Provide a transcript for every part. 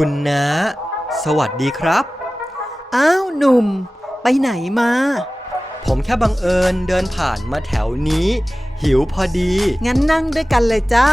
คุณนะ สวัสดีครับ อ้าวหนุ่ม ไปไหนมา ผมแค่บังเอิญเดินผ่านมาแถวนี้ หิวพอดี งั้นนั่งด้วยกันเลยจ้า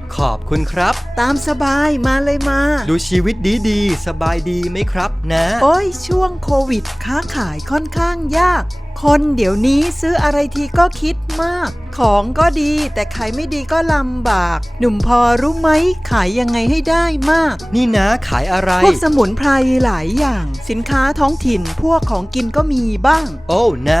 ขอบคุณครับ ตามสบายมาเลยมา ดูชีวิตดีดีๆสบายดีไหมครับนะ โอ้ยช่วงโควิดค้าขายค่อนข้างยาก คนเดี๋ยวนี้ซื้ออะไรทีก็คิดมาก ของก็ดี แต่ขายไม่ดีก็ลำบาก หนุ่มพอรู้ไหมขายยังไงให้ได้มาก นี่นะขายอะไร พวกสมุนไพรหลายอย่าง สินค้าท้องถิ่นพวกของกินก็มีบ้าง โอ้นะ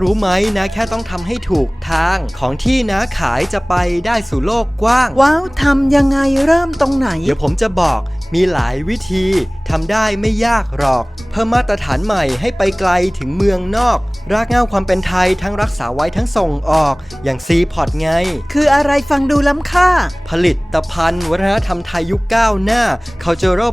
รู้ไหมนะแค่ต้องทำให้ถูกทางของที่นะขายจะไปได้สู่โลกกว้าง ว้าวทำยังไงเริ่มตรงไหน เดี๋ยวผมจะบอกมีหลายวิธีทำได้ไม่ยากหรอก เพิ่มมาตรฐานใหม่ให้ไปไกลถึงเมืองนอก รากเหง้าความเป็นไทยทั้งรักษาไว้ทั้งส่งออกอย่างซีพอร์ตไง คืออะไรฟังดูล้ำค่า ผลิตภัณฑ์วัฒนธรรมไทยยุคก้าวหน้า Cultural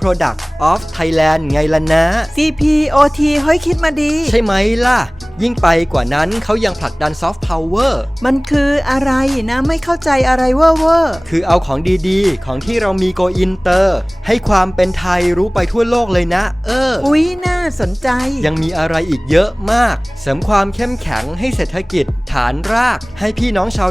Product of Thailand ไงล่ะนะ CPOT เฮ้ยคิดมาดี ใช่ไหมล่ะ ยิ่งไปกว่านั้นเขายังผลักดันซอฟต์พาวเวอร์มันคืออะไรนะไม่เข้าใจอะไรเวอร์เวอร์คือเอาของดีๆ ของที่เรามีโกอินเตอร์ ให้ความเป็นไทยรู้ไปทั่วโลกเลยนะ เออ อุ๊ยน่าสนใจ ยังมีอะไรอีกเยอะมาก เสริมความเข้มแข็งให้เศรษฐกิจฐานราก ให้พี่น้องชาว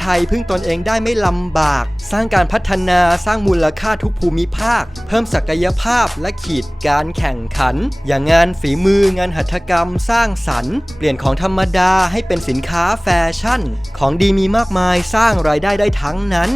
ไทยพึ่งตนเองได้ไม่ลำบาก สร้างการพัฒนาสร้างมูลค่าทุกภูมิภาค เพิ่มศักยภาพและขีดการแข่งขัน อย่างงานฝีมืองานหัตถกรรม สร้างสรรค์ เปลี่ยนของธรรมดาให้เป็นสินค้าแฟชั่น ของดีมีมากมายสร้างรายได้ได้ทั้งนั้น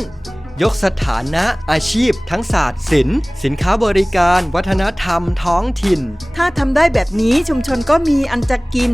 ยกสถานะอาชีพ ทั้งศาสตร์ศิลป์สินค้าบริการ วัฒนธรรมท้องถิ่น ถ้าทำได้แบบนี้ชุมชนก็มีอันจะกิน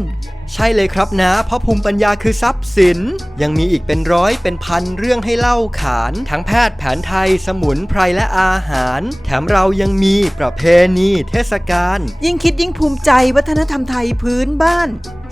ใช่เลยครับนะ เพราะภูมิปัญญาคือทรัพย์สิน ยังมีอีกเป็นร้อยเป็นพันเรื่องให้เล่าขาน ทั้งแพทย์แผนไทยสมุนไพรและอาหาร แถมเรายังมีประเพณี เทศกาลยิ่งคิดยิ่งภูมิใจวัฒนธรรมไทยพื้นบ้าน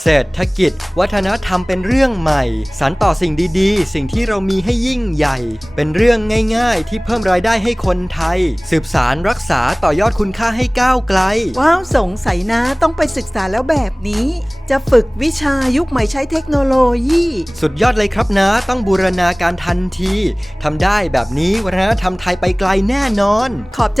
เศรษฐกิจ วัฒนธรรมเป็นเรื่องใหม่ สานต่อสิ่งดีๆ สิ่งที่เรามีให้ยิ่งใหญ่ เป็นเรื่องง่าย ๆ ที่เพิ่มรายได้ให้คนไทย สืบสารรักษาต่อยอดคุณค่าให้ก้าวไกล ว้าวสงสัยนะต้องไปศึกษาแล้วแบบนี้ จะฝึกวิชายุคใหม่ใช้เทคโนโลยี สุดยอดเลยครับนะ ต้องบูรณาการทันทีทำได้แบบนี้วัฒนธรรมไทยไปไกลแน่นอน ขอบใจ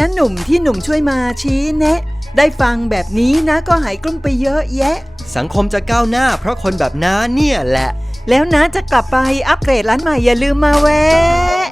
นะหนุ่มที่หนุ่มช่วยมาชี้แนะ ได้ฟังแบบนี้นะก็หายกลุ้มไปเยอะแยะ สังคมจะก้าวหน้า เพราะคนแบบน้าเนี่ยแหละ แล้วนะจะกลับไปอัปเกรดร้านใหม่อย่าลืมมาแวะ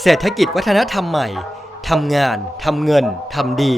เศรษฐกิจวัฒนธรรมใหม่ทำงาน ทำเงิน ทำดี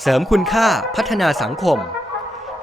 เสริมคุณค่า พัฒนาสังคม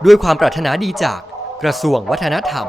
ด้วยความปรารถนาดีจากกระทรวงวัฒนธรรม